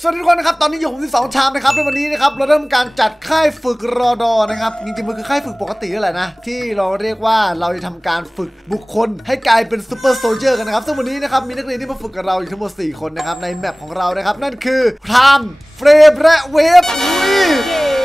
สวัสดีทุกคนนะครับ ตอนนี้อยู่ผม12ชามนะครับในวันนี้นะครับเราเริ่มการจัดค่ายฝึกรอดอนะครับจริงๆมันคือค่ายฝึกปกตินั่นแหละนะที่เราเรียกว่าเราจะทำการฝึกบุคคล ให้กลายเป็น super soldier กันนะครับซึ่งวันนี้นะครับมีนักเรียนที่มาฝึกกับเราอยู่ทั้งหมด4คนนะครับใน map ของเรานะครับนั่นคือพรามเฟรมและเวฟอุ้ย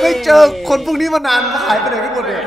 ไม่เจอคนพวกนี้มานานหายไปไหนกันหมดเนี่ย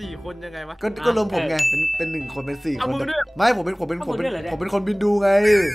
สี่คนยังไงวะก็ก็รวมผมไงเป็นเป็นหนึ่งคนเป็นสี่เอาคนมึงด้วยไม่ผมเป็นผมเป็นผมเป็นเอามึงด้วยเหรอเนี่ยผมเป็นคนบินดูไง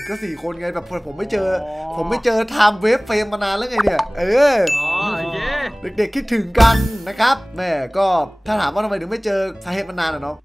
ก็สี่คนไงแบบผมไม่เจออ๋อผมไม่เจอไทม์เวฟเฟรมมานานแล้วไงเนี่ย เอออ๋อโอ เคเด็กๆคิดถึงกันนะครับแม่ก็ถ้าถามว่าทำไมถึงไม่เจอสาเหตุมานานอะเนาะ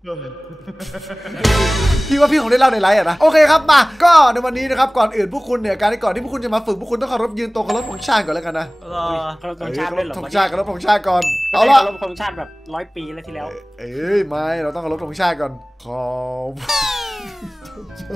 พี่ว่าพี่ของได้เล่าในไลฟ์อะนะโอเคครับมา ก็ในวันนี้นะครับก่อนอื่นพวกคุณเนี่ยการที่ก่อนที่พวกคุณจะมาฝึกพวกคุณต้องเคารพยืนตรงเคารพธงชาติก่อนแล้วกันนะรอเคารพธงชาติด้วยเหรอธงชาติเคารพธงชาติก่อนเอาเอาละละเคารพธงชาติแบบร้อยปีแล้วที่แล้ว เอ้ยไม่เราต้องเคารพธงชาติก่อนขอบ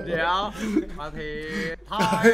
เดี๋ยวมาเทไทย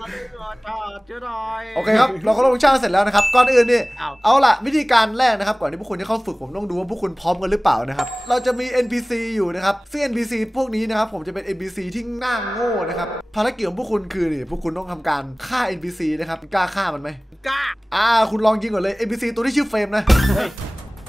มาเทมาชาติเจ้าหน่อยโอเคครับ เราก็ลงช่างเสร็จแล้วนะครับ ก่อนอื่นนี่อ้าวเอาล่ะ วิธีการแรกนะครับ ก่อนที่พวกคุณจะเข้าฝึกผมต้องดูว่าพวกคุณพร้อมกันหรือเปล่านะครับ เราจะมี NPC อยู่นะครับ ซึ่ง NPC พวกนี้นะครับ ผมจะเป็น NPC ที่น่าโง่นะครับ ภารกิจของพวกคุณคือนี่ พวกคุณต้องทำการฆ่า NPC นะครับ กล้าฆ่ามันไหมกล้า อ่า คุณลองยิงก่อนเลย NPC ตัวที่ชื่อเฟรมนะ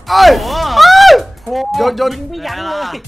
เอ้ยโอ้โยนโยนยิงไม่ยั้งเลย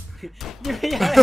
ยิงไม่ยั้งเลย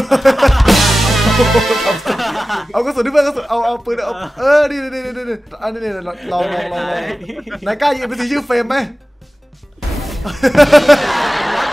เอากระสุนที่เพื่อนกระสุนเอาเอาปืนเอาเออนี่นี่นี่นี่อันนี้นี่ลองลองลองลองนายกล้ายิง NPC ชื่อเฟรมไหม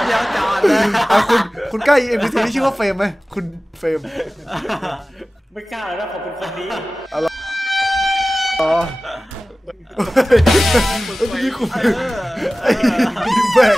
เดี๋ยวจอดเลยอะคุณคุณกล้ายิง NPC ที่ชื่อว่าเฟรมไหมคุณเฟรมไม่กล้าเลยนะผมเป็นคนดีอ๋อเฮ้ยเมื่อกี้คุณไอ้ยิงแบก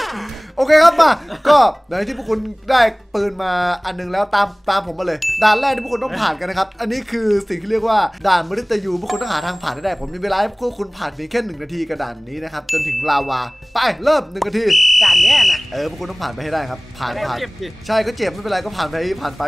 โอเคครับมาก็ในที่พวกคุณได้ปืนมาอันหนึงแล้วตามตามผมมาเลย ด่านแรกที่พวกคุณต้องผ่านกันนะครับ อันนี้คือสิ่งที่เรียกว่าด่านมฤตยูพวกคุณต้องหาทางผ่านให้ได้ ผมมีเวลาให้พวกคุณผ่านเพียงแค่หนึ่งนาทีกับด่านนี้นะครับจนถึงลาวาไปเริ่มหนึ่งนาทีด่านเนี้ยนะเออพวกคุณต้องผ่านไปให้ได้ครับ ผ่านผ่านเจ็บดิใช่ก็เจ็บไม่เป็นไรก็ผ่านไปผ่านไป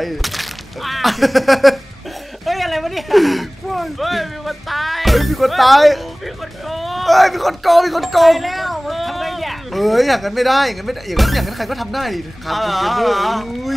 เฮ้ยอะไรวะเนี่ยเฮ้ยมีคนตายเฮ้ยมีคนตายมีคนโกงเอ้ยมีคนโกงมีคนโกไปงแล้วทำไง เนี่ยเอ้ยอย่างนั้นไม่ได้อย่างนั้นไม่ได้อย่างนั้นอย่างนั้นใครก็ทำได้ดิครับคุณเกมเมอร์อุ้ย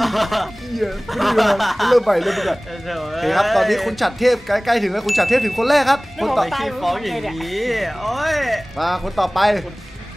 เหี้ยไม่ได้เลยเริ่มใหม่เริ่มใหม่ก่อนเออโอเคครับตอนนี้คุณฉัดเทพใกล้ๆถึงแล้วคุณฉัดเทพถึงคนแรกครับ คนต่อไอ้ขี้ฟ้องอย่างนี้โอ้ยมาคนต่อไป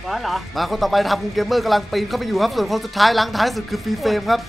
มาเหรอมาคนต่อไปทำคุณเกมเมอร์กำลังปีนเข้าไปอยู่ครับส่วนคนสุดท้ายล้างท้ายสุดคือฟรีเฟรมครับ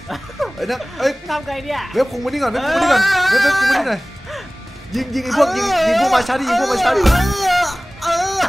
เอ้ยนะเอ้ยทำไงเนี่ยเว็บคุงมานี่ก่อนเว็บคุงมานี่ก่อนเว็บเว็บคุงมานี่หน่อยยิงยิงไอ้พวกยิงยิงพวกมาช้าดิยิงพวกมาช้าดิเ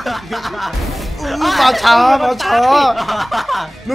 อออู้มาช้ามาช้า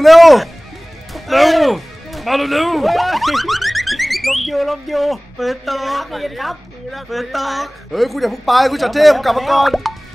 เร็วๆเร็วมาเร็วลมอยู่ลมอยู่ปืนตกเรียนครับปืนตกเฮ้ยคุณอย่าเพิ่งไปคุณจัดเทพคุณกลับมาก่อน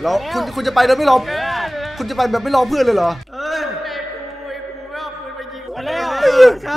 รอคุณคุณจะไปโดยไม่รอคุณจะไปแบบไม่รอเพื่อนเลยเหรอเอ้ยกูกูไม่เอาปืนไปยิงมาแล้ว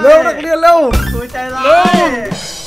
เร็วนักเรียนเร็วกูใจร้ายโอ้ยโอ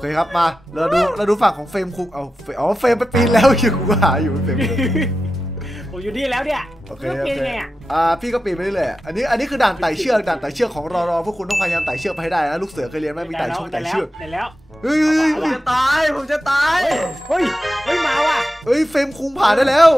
เคครับมา เราดูเราดูฝั่งของเฟรมคุกเอาเฟรมอ๋อเฟรมไปปีนแล้วอยู่กูก็หาอยู่เฟรมผมอยู่นี่แล้วเนี่ยโอเคแล้วโอเป็นเคไงอะอ่าพี่ก็ปีนไปเรื่อยๆอันนี้อันนี้คือด่านไต่เชือกด่านไต่เชือกของรอรอพวกคุณต้องพยายามไต่เชือกไปให้ได้นะลูกเสือเคยเรียนไหมมีไต่ช่องไต่เชือกได้แล้วเฮ้ยเฮ้ยผมเฮ้ยจะตายผมจะตายเฮ้ยเฮ้ยมาว่ะเฮ้ยเฟรมคุงผ่านได้แล้ว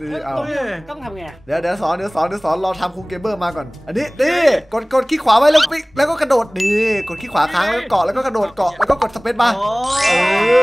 นี่เอาต้องต้องทำไงอะเดี๋ยวเดี๋ยวสอนเดี๋ยวสอนเดี๋ยวสอนรอทำคุงเกมเบอร์มาก่อน อันนี้นี่กดกดขี้ขวาไว้แล้วปิ๊กแล้วก็กระโดดนี่กดขี้ขวาค้างแล้วก็เกาะแล้วก็กระโดดเกาะแล้วก็กดสเปซบาร์โอ้เอ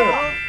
อ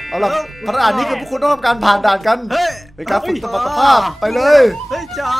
เอาล่ะพระด่านนี้คือพวกคุณต้องทำการผ่านด่านกันเฮ้ยเป็นการฝึกสมรรถภาพไปเลยเฮ้ยจ้า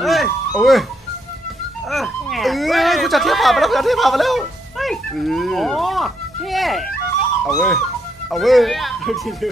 เฮ้ยโอ้ยเออไงเอ้ยคุณจัดเทียบผ่านมาแล้วคุณจัดเทียบผ่านมาแล้วเฮ้ยเอโอ้อเท่เอาเว้ยเอาเว้ย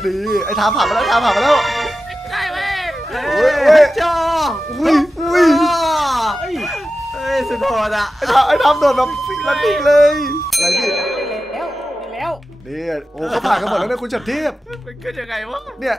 ดีไอ้ทามผ่านมาแล้วทามผ่านมาแล้วได้เว้ยโอ้ยโอ้ยจ้าอุ้ยอุ้ยเฮ้ยสุดโหดอะไอ้ทามไอ้ทามโดดแบบฟิกลันนิ่งเลยอะไรพี่แล้วแล้วนี่โอ้เขาผ่านกันหมดแล้วเนี่ยคุณจัดเทียบมันขึ้นยังไงวะเนี่ย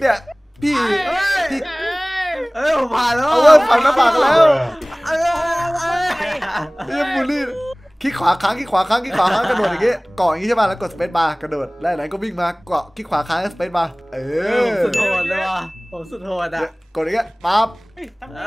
เนี่ยพี่เฮ้ยพี่เอ้ยผมผ่านแล้วเอาเว้ยผ่านหน้าผานแล้วเออเอ้ยเอ้ยบูลลี่ คลิกขวาค้างคลิกขวาค้างคลิกขวาค้างกระโดดอย่างงี้เกาะอย่างงี้ใช่ป่ะแล้วกดสเปซบาร์กระโดดแล้วไหนก็วิ่งมาเกาะคลิกขวาค้างสเปซบาร์เอเอออสุดโหดเลยว่ะผมสุดโหดอะเนี่ยกดอย่างเงี้ยปั๊บเฮ้ยทำไง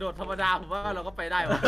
โดดธรรมดาผมว่าเราก็ไปได้วะ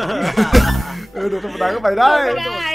เออโดดธรรมดาก็ไปได้ไม่ได้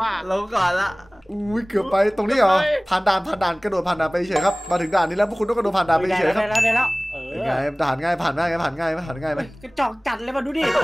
ว่าลงก่อนละอุ้ยเกือบไปตรงนี้เหรอผ่านด่านผ่านด่านกระโดดผ่านด่านไปเฉยครับมาถึงด่านนี้แล้วพวกคุณต้องกระโดดผ่านด่านไปได้เฉยแล้วครับได้แล้วได้แล้ว เออเป็นไงด่านง่ายผ่านง่ายไหมผ่านง่ายไหมผ่านง่ายไหมกระจอกจัดเลยมาดูดิแ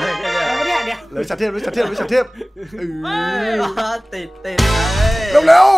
ล้วเนี่ยเดี๋ยวเลยชัดเทียบเลยชัดเทียบเลยชัดเทียบเออติดติดเฮ้ยเร็วเร็ว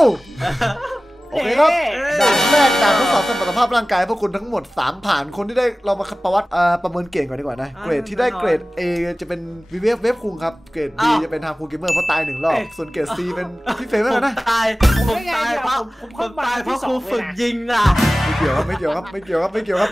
โอเคครับเอ๊ะด่านแรกด่านทดสอบสมรรถภาพร่างกายพวกคุณทั้งหมด 3 ผ่านคนที่ได้เรามาประวัติเอ่อประเมินเกรดก่อนดีกว่านะอ่าเกรดที่ได้แน่นอนเกรด A จะเป็นวีเวฟเวฟคุงครับ เกรด B อ้าวจะเป็นทางคูเกมเมอร์เพราะตายหนึ่งรอบเอ๊ะส่วนเกรด C เป็นพี่เฟรมแล้วกันนะ ตาย ผมไม่ไงตายเนี่ยเพราะผมผเข้ามมาตายเพราะที่สคองรูเลยนะฝึกยิงน่ะไม่เกี่ยวครับไม่เกี่ยวครับไม่เกี่ยวครับไม่เกี่ยวครับ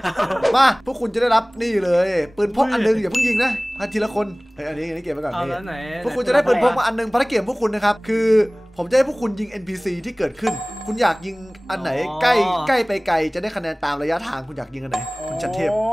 มาพวกคุณจะได้รับนี่เลยปืนพกอันหนึงอย่าเพิ่งยิงนะให้ทีละคนเฮ้ยอันนี้อันนี้เก็บไว้ก่อนเอานี่แล้วไหนพวกคุณจะได้ปืนพกมาอันหนึงภารกิจของพวกคุณนะครับคือ ผมจะให้พวกคุณยิง NPC ที่เกิดขึ้น คุณอยากยิงอันไหน ใกล้ใกล้ไปไกลจะได้คะแนนตามระยะทางคุณอยากยิงอันไหน คุณชัดเทพโอ้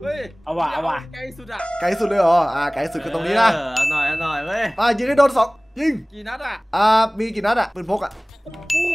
เฮ้ยเอาว่ะเอาว่ะใกล้สุดอะไกลสุดเลยเหรอ อ่าไกลสุดคือตรงนี้นะเออเอาหน่อยเอาหน่อยเว้ย อ่ายิงให้โดนสองยิง กี่นัดอะอ่ามีกี่นัดอะปืนพกอะ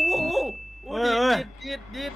โอ้โหโอ้โหโอ้โหดิดดิดดิด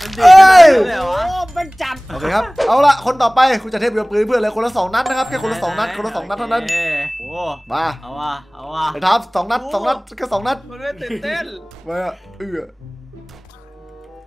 มันดีเอ้ยขนาดนั้นเลยเหรอโอ้วะมันจัดโอเคครับ เอาละคนต่อไปคุณจะเทพเรือปืนเพื่อนเลยคนละสองนัดนะครับแค่คนละสองนัดคนละสองนัดเท่านั้นอ้ยโอ้มาเอาว่ะเอาว่ะไอ้ทับสองนัดสองนัดแค่สองนัดมันไม่ตื่นเต้นมาเออ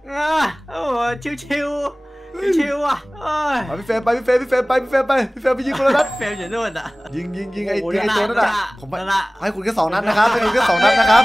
อะโอ้โหชิวชิวๆชิวๆอะเอ้ยมาพี่เฟรมไปพี่เฟรมพี่เฟรมไปพี่เฟรมไปพี่เฟรมไปยิงคนละนัดเฟรมอยู่นู่นอะยิงยิงยิงไอ้โอ้โหยิงไอ้ตัวนั่นอะนั่นผมนั่นน่ะให้คุณแค่สองนัดนะครับให้คุณแค่สองนัดนะครับ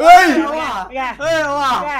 เฮ้ย เอาว่ะไง เฮ้ยเอาว่ะไง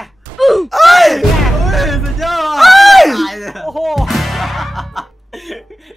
เฮ้ยไงเฮ้ยสุดยอดเฮ้ยตายเลยโอ้โห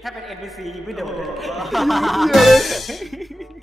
ถ้าเป็น NPC ยิงไม่โดนเลย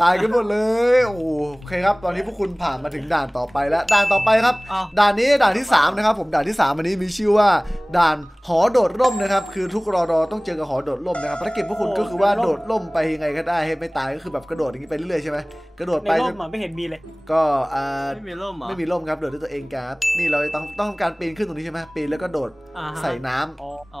ตายกันหมดเลย โอ้โหโอเคครับ ตอนนี้พวกคุณผ่านมาถึงด่านต่อไปแล้ว ด่านต่อไปครับอ้าวด่านนี้ด่านที่ 3 นะครับ ผม ด่านที่3อันนี้มีชื่อว่า ด่านหอโดดร่มนะครับ คือทุกรอดอต้องเจอกับหอโดดร่มนะครับ ภารกิจพวกคุณก็คือว่าโดดร่มไปยังไงก็ได้ให้ไม่ตายก็คือแบบกระโดดอย่างนี้ไปเรื่อยๆใช่ไหมกระโดดในไปร่จมนอะไม่เห็นมีเลย ก็อ่าไม่มีร่มเหรอไม่มีร่มครับโดดด้วยตัวเองครับ นี่เราต้องต้องการปีนขึ้นตรงนี้ใช่ไหมปีนแล้วก็โดดอ่าฮะใส่น้ำอ๋ออ๋อ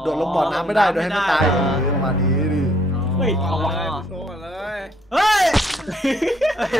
โดดลงบ่อน้ำไม่ได้โดยให้ไม่ตายเหรอเออประมาณนี้ดิเฮ้ยเอาว่ะโชว์เลยเฮ้ย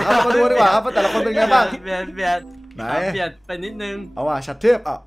เอาเรามาดูดีกว่าครับว่าแต่ละคนเป็นไงบ้างเบียดเบียดไหนเบียดไปนิดนึงเอาว่ะชัดเทพอะ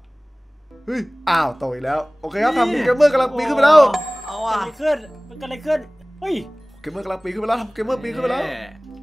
เฮ้ยอ้าวตกอีกแล้วโอเคครับทำเกมเมอร์กำลังปีนขึ้นไปแล้วเอาเกิดว่ะอะไรขึ้นมันเกิดอะไรขึ้นเฮ้ยเกมเมอร์กำลังปีนขึ้นไปแล้วทำเกมเมอร์ปีนขึ้นไปแล้ว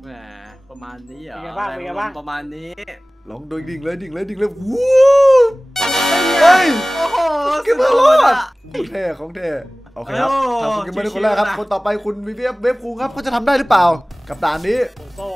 แหมประมาณนี้เหรอเป็นไงบ้างเป็นไงบ้างประมาณนี้ลองโดยดิ่งเลยดิ่งเลยดิ่งเลยวู้เฮ้ยโอ้โหเกมเมอร์รอดของแท้ของแท้โอเคครับโอ้ทำเกมเมอร์ได้คนแรกครับชิวๆนะคนต่อไปคุณวิเวียบเวฟคูครับเขาจะทำได้หรือเปล่า กับด่านนี้โอ้โซ่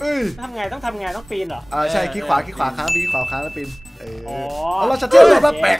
เอ้ยทำไงต้องทำไงต้องปีนเหรออ่าใช่คลิกขวาคลิกขวาค้างปีคลิกขวาค้างแล้วปีนเอออ๋อเอาเราชัดเทพเลยมาแปะ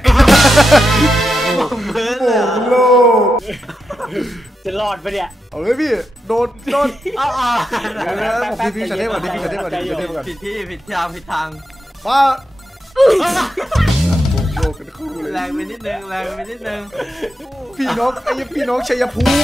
พื้นโอ้เลยเหรอโลกจะรอดปะเนี่ยเอาเลยพี่โดนโดนเอาเอาเดี๋ยวนะผมพี่พี่ชัดเทพก่อนพี่พี่ชัดเทพก่อนพี่ชัดเทพก่อนผิดที่ผิดทางผิดทางมาโล กกันคู่เลยแรงไปนิดนึงแรงไปนิดนึงพี่น้องไอ้พี่น้องชัยภูมิ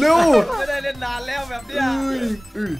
เร็วไม่ได้เล่นนานแล้วแบบเนี้ยเอ้ยเอ้ย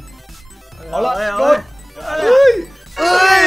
เอาละเอ้ยโดเอ้ยนเอ้ยเอ้ย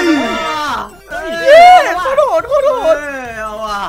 เอ้ยเย้ขอโทษขอโทษเอาว่ะ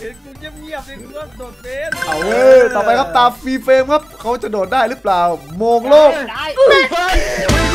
เห็นกูเงียบๆเลยกูก็โดดเป็นเอาเว้ยต่อไปครับตามฟรีเฟรมครับเขาจะโดดได้หรือเปล่า โมงโลกได้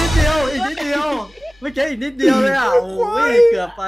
ไม่ใช่อีกนิดเดียวเลยอะโอ้ยเกือบไป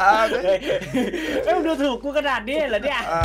อ่าเฮ้ยเฮ้ยมึงดูถูกกูขนาดนี้เหรอเนี่ยอ่า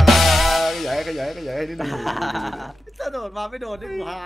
ขยายขยายขยายให้นิดนึงถ้าโดดมาไม่โดดได้กูหา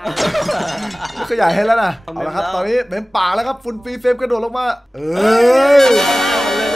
ขยายให้แล้วนะเอาละครับ ตอนนี้เบมปากแล้วครับฟุนฟรีเฟรมกระโดดลงมา เอ้ยเ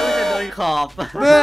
อ ขอบแม่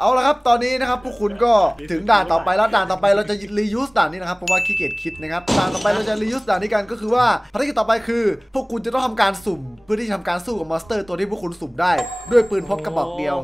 เอาละครับตอนนี้นะครับพวกคุณก็ถึงด่านต่อไปแล้วด่านต่อไปเราจะ reuse ด่านนี้นะครับเพราะว่าขี้เกียจคิดนะครับด่านต่อไปเราจะ reuse ด่านนี้กันก็คือว่าภารกิจต่อไปคือ พวกคุณจะต้องทำการสุ่ม เพื่อที่จะทำการสู้กับ monster ตัวที่พวกคุณสุ่มได้ ด้วยปืนพกกระบอกเดียว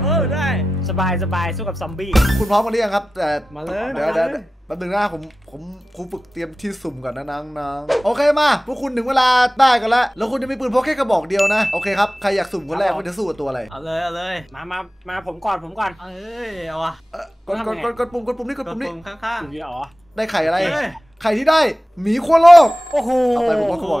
เออได้สบายสบายสู้กับซอมบี้คุณพร้อมกันหรือยังครับแต่มาเลยเดี๋ยวเดี๋ยวเดี๋ยวแป๊บนึงนะผมผมครูฝึกเตรียมที่สุ่มก่อนนะนางนางโอเคมาพวกคุณถึงเวลาได้กันแล้วแล้วคุณจะมีปืนพกแค่กระบอกเดียวนะโอเคครับใครอยากสุ่มคนแรกว่าจะสู้กับตัวอะไรเอาเลยเอาเลยมามามาผมก่อนผมก่อนเอ้ยเอาว่ะเอ่อกดกดกดกดปุ่มกดปุ่มนี่กดกดปุ่มนี่ปุ่มข้างอยู่นี่อ๋อได้ไข่อะไรๆเฮ้ยไข่ที่ได้หมีขั้วโลกโอ้โหเอาไปผมว่าเขาบอก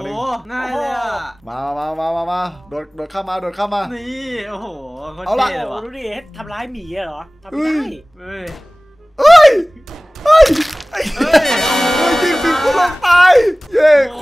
หนึ่งโโง่ายเลยอะมามามามามาโดดโดดเข้ามาโดดเข้ามานี่โอ้โหโคตรเอาละเท่เลยโอ้ว่ะดูดิทำร้ายหมีอะเหรอทำเฮ้ไม่ยได้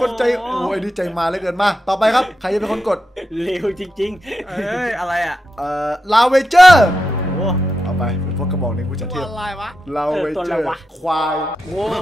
คนใจโอ้ยนี่ใจมาเหลยเกินมา ต่อไปครับ ใครจะเป็นคนกด เร็วจริงเฮ้ย อะไรอะ เอ่อ ลาเวเจอร์ โอ้เอาไปเป็นพวกกระบอกหนึ่งกูจะเทียบอะไรวะ ลาเวเจอร์ ควายๆโอ้โห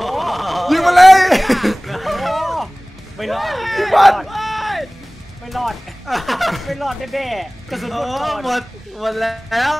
ยิงมาเลยไม่รอดพี่บัตรไม่รอด ไม่รอดแน่ๆกระสุนหมโอ้ดก่อนหมดหมดแล้ว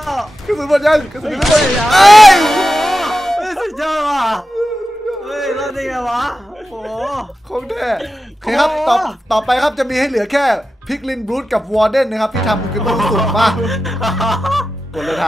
กระสุนหมดยังกระสุนหมดเฮ้ยยังเฮ้เอ้ยเฮ้ยสุดยอดว่ะเฮ้ยรอดได้ไงวะ โอ้โหของแท้โอเคครับต่อต่อไปครับจะมีให้เหลือแค่พิกลินบรูดกับวอร์เดนนะครับที่ทำคุณกิมเมอร์สุดมากกดเลยท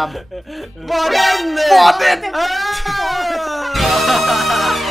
บอลเด่นเลยำวอร์เดนเออ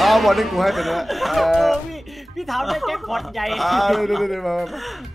อ้าววอร์เดนกูให้ไปนะเอเอออพี่พี่ทำได้แจ็คพอตใหญ่อ่าเดี๋ยวเดี๋ยวเดี๋ยวมา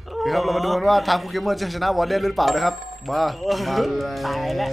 โอเคครับเรามาดูกันว่าทางคุณกิมเมอร์จะชนะวอร์เดนหรือเปล่านะครับมามาเลยตายแล้ว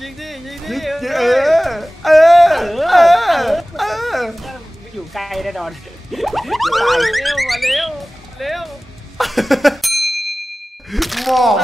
ยิงดิยิงดิยิงเออเออเออเออไม่ อยู่ไกลแน่นอนเร็วมาเร็วเร็วหมอบ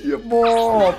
เหี้ยหมอบ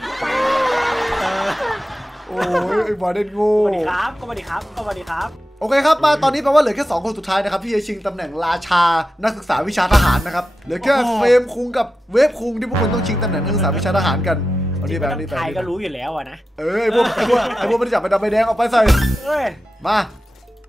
โอ้ยไอ้วอร์เดนโง่สวัสดีครับก็สวัสดีครับก็สวัสดีครับโอเคครับมาตอนนี้แปลว่าเหลือแค่2คนสุดท้ายนะครับที่จะชิงตำแหน่งราชานักศึกษาวิชาทหารนะครับเหลือแค่เฟรมคุงกับเวฟคุงที่พวกคุณต้องชิงตำแหน่งนักศึกษาวิชาทหารกัน เอานี่ไปเอานี่ไปใครเอานี่ก็ไปรู้อยู่แล้วอะนะ เอ้ยไอ้พวกไอ้พวกไอ้พวกไม่ได้จับใบดำใบแดงเอาไปใส่เอ้ยมา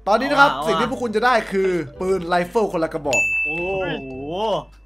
ตอนนี้นะครับสิ่งที่พวกคุณจะได้คือปืนไรเฟิลคนละกระบอก โอ้โห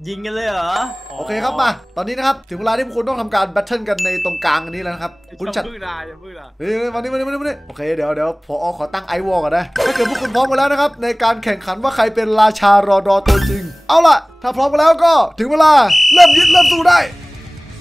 ยิงกันเลยเหรอ โอเคครับมา ตอนนี้นะครับถึงเวลาที่พวกคุณต้องทำการ battle กันในตรงกลางอันนี้แล้วนะครับ คุณจัดอย่าพึ่งนะอย่าพึ่งนะเฮ้ยมานี่มานี่มานี่มานี่โอเคเดี๋ยวเดี๋ยวพอขอตั้งไอวอลก่อนนะถ้าเกิดพวกคุณพร้อมกันแล้วนะครับในการแข่งขันว่าใครเป็นราชารอดอตัวจริง เอาล่ะ ถ้าพร้อมกันแล้วก็ถึงเวลาเริ่มยึดเริ่มสู้ได้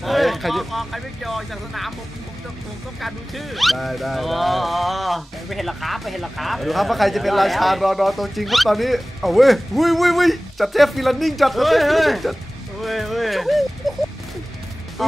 เฮ้ยใครอจะอกออกใครไม่เกี่ยวออกจากสนามผมผมจะผมต้องการดูชื่อ ได้ได้อ๋อได้ไปเห็นราคาไปเห็นราคามาดูครับว่าใครจะเป็นราชารอดอตัวจริงครับตอนนี้เอาเว้ยวุ้ยวุ้ยวุ้ยจัดเทพฟิลันนิ่งจัดจัดเทพฟิลันนิ่งจัดเว้ยเว้ยโอ้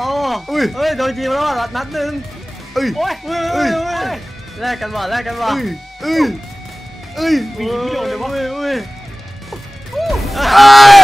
โอ้อุ้ยเฮ้ยโดนยิงแล้วอะนัดหนึ่งเอ้ยโอ้ยเว้ยเอ้เว้ยยเว้ยแลกกันว่ะแลกกันว่ะเอ้ยเอ้ยเอ้ยมีไม่โดนเลยวะเว้ยเว้ยเอ้ย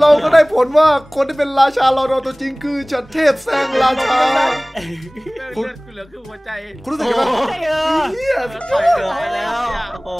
เราก็ได้ผลว่าคนที่เป็นราชารอดอตัวจริงคือจัดเทพแซงราชาเลือดเลือดกูเหลือคือหัวใจคุณรู้สึกยังไงบ้างไอ้เออเฮียต่อยเกือบไปแล้ว โอ้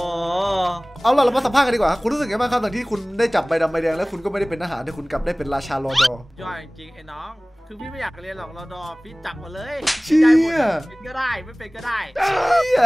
เอาล่ะเรามาสัมภาษณ์กันดีกว่า คุณรู้สึกยังไงบ้างครับหลังที่คุณได้จับใบดำใบแดงแล้วคุณก็ไม่ได้เป็นทหารแต่คุณกลับได้เป็นราชารอดอย่อยจริงไอ้น้อง คือพี่ไม่อยากเรียนหรอกเราดอพี่จับมาเลยเชี่ย ได้หมดเป็นก็ได้ไม่เป็นก็ได้เฮีย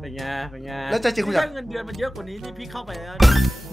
เป็นไงเป็นไงแล้วใจจริงคุณอยาก ถ้าเงินเดือนมันเยอะกว่านี้นี่พี่เข้าไปแล้ว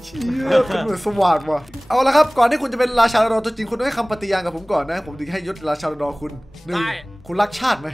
เชี่ยเป็นหน่วยสวัสดิ์ว่ะ เอาละครับ ก่อนที่คุณจะเป็นราชารอดอตัวจริงคุณต้องให้คำปฏิญาณกับผมก่อนนะ ผมถึงให้ยศราชารอดอคุณหนึ่งคุณรักชาติไหม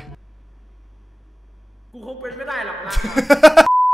กูคงเป็นไม่ได้หรอกนะ